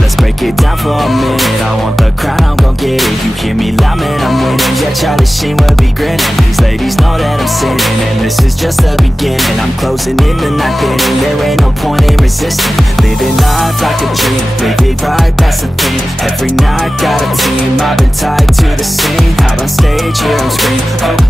Let's break it down for a minute. I want the crown, I'm gon' get it. You hear me loud, man, I'm winning. Yeah, Charlie Sheen will be grinning. These ladies know that I'm sinning And this is just the beginning. I'm closing in the night inning There ain't no point in resisting. Living life like a dream. Live it right, that's the thing. Every night, got a team. I've been tied to the scene. Out on stage, here I'm screaming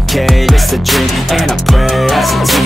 Okay, it's a dream. And I pray as a team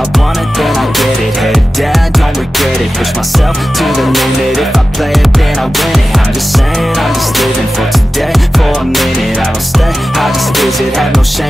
I want it, then I get it. Head down, don't regret it. Push myself to the limit. If I play it, then I win it. I'm just saying, I'm just living for today. For a minute, I don't stay. I just visit, have no shame,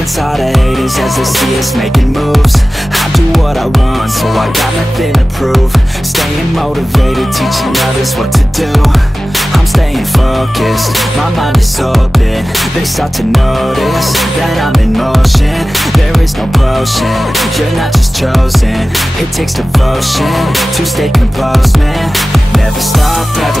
All the haters as they see us making moves. I do what I want, so I got nothing to prove. Staying motivated, teaching others what to do I'm staying focused, my mind is open. They start to notice that I'm in motion. There is no potion, you're not just chosen. It takes devotion to stay composed, man Never stop, never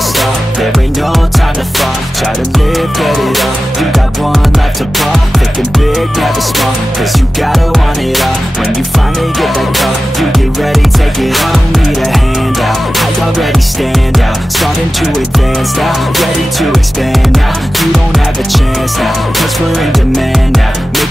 stop, there ain't no time to fall. Try to live, get it up, you got one life to pop. Thinking big, never small, cause you gotta want it all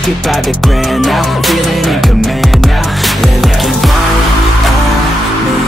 it by the grand now, feeling in command now. They're looking right at me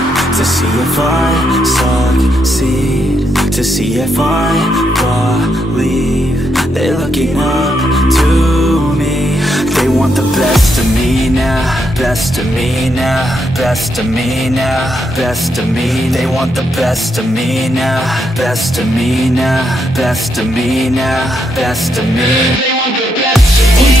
to see if I succeed To see if I believe. They're looking up to me. They want the best of me now. Best of me now. Best of me now. Best of me. They want the best of me now. Best of me now. Best of me now. Best of me I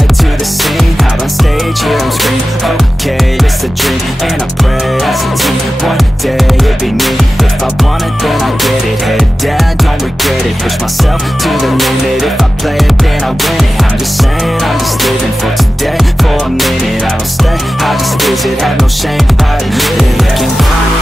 to the scene Out on stage, here I'm screaming Okay, it's a dream And I pray as a team. One day, it'll be me. If I want it, then I get it. Head down, don't regret it. Push myself to the limit. If I play it, then I win it. I'm just saying, I'm just living for today. For a minute, I don't stay. I just visit, have no shame, I admit it. Looking right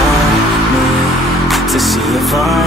at me To see if I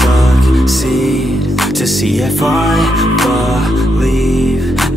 succeed. To see if I believe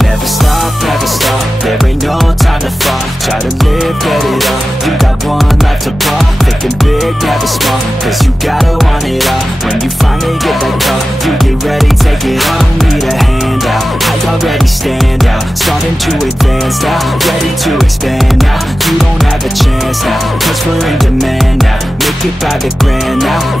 Never stop, never stop, there ain't no time to fall Try to live, get it up, you got one life to pop Thinking big, never small, cause you gotta want it all. When you finally get that call, you get ready, take it on. Need a hand out, I already stand out. Starting to advance now, ready to expand now. You don't have a chance now, cause we're in demand now. Make it by the grand now,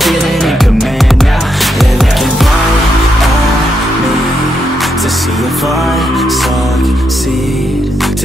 feeling in command now. They're looking right at me To see if I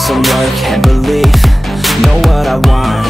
some work and belief Know what I want,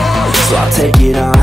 so I'll take it on.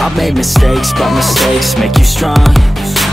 I've made mistakes, but mistakes make you strong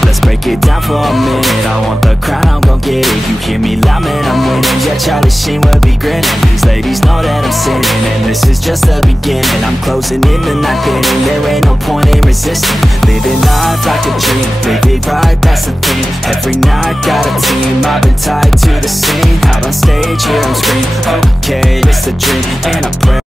Let's break it down for a minute. I want the crown, I'm gon' get it. You hear me loud, man, I'm winning. Yeah, Charlie Sheen will be grinning. These ladies know that I'm sinning And this is just the beginning. I'm closing in the ninth inning There ain't no point in resisting. Living life like a dream Live it right, that's the thing. Every night, got a team I've been tied to the scene. Out on stage, here I'm screaming Okay, it's a dream And I pray